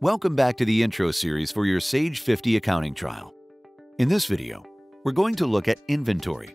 Welcome back to the intro series for your Sage 50 accounting trial. In this video, we're going to look at inventory.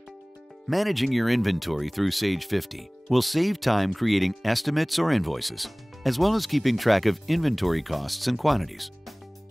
Managing your inventory through Sage 50 will save time creating estimates or invoices, as well as keeping track of inventory costs and quantities.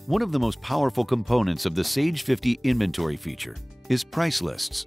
One of the most powerful components of the Sage 50 inventory feature is price lists.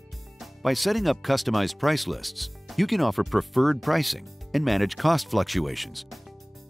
By setting up customized price lists, you can offer preferred pricing and manage cost fluctuations.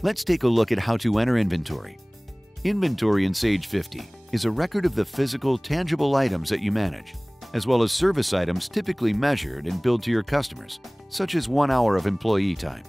Let's take a look at how to enter inventory. Inventory in Sage 50 is a record of the physical, tangible items that you manage, as well as service items typically measured and billed to your customers, such as one hour of employee time.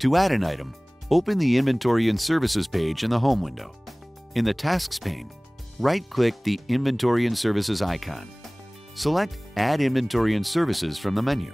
To add an item, open the Inventory and Services page in the Home window. In the Tasks pane, right-click the Inventory and Services icon. Select Add Inventory and Services from the menu.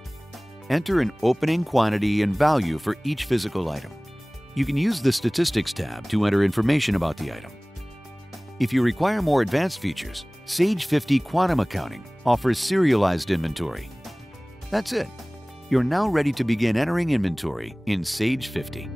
Enter an opening quantity and value for each physical item. You can use the Statistics tab to enter information about the item. If you require more advanced features, Sage 50 Quantum Accounting offers serialized inventory. That's it. You're now ready to begin entering inventory in Sage 50.